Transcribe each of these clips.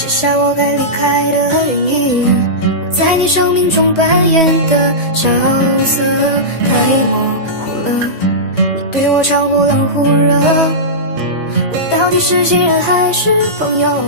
写下我该离开的原因，我在你生命中扮演的角色太模糊了。你对我超忽冷忽热，我到底是亲人还是朋友？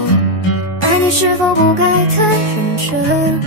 爱你是否不该太认真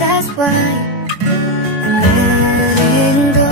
？That's why I'm letting go，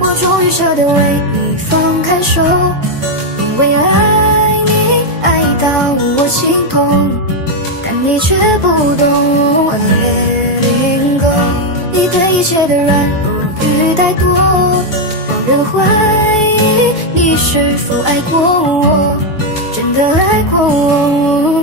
我终于舍得为你放开手，你却不懂，I'm letting go。你对一切的软弱与怠惰，让人怀疑你是否爱过我，真的爱过我。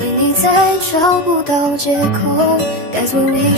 为你再找不到借口该做你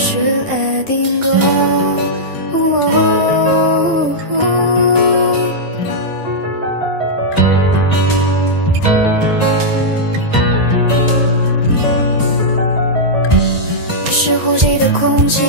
空气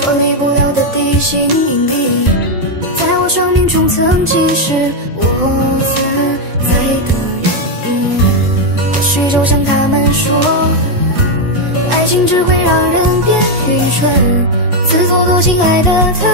脱离不了的地心引力，在我生命中曾经是我存在的原因。或许就像他们说，爱情只会让人变愚蠢，自作多情爱得太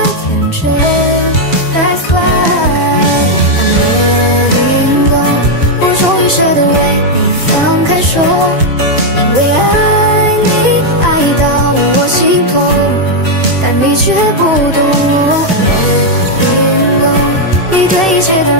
你对一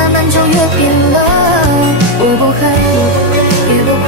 慢慢就越变了，我不恨，也不哭，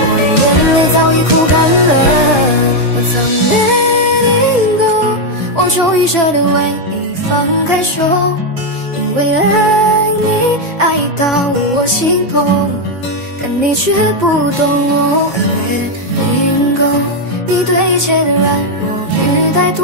我的眼泪早已哭干了。我曾泪零落我终于舍得为你放开手，因为爱你爱到我心痛，但你却不懂。letting go，你对一切的软弱与怠惰，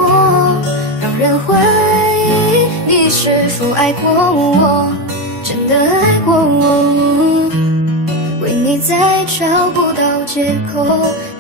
让人怀是否爱过我。真的爱过我，为你再找不到借口。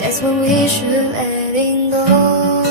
That's when we should let it go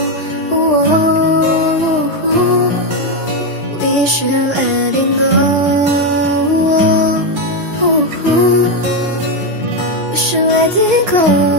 We should let it go. We should let it go.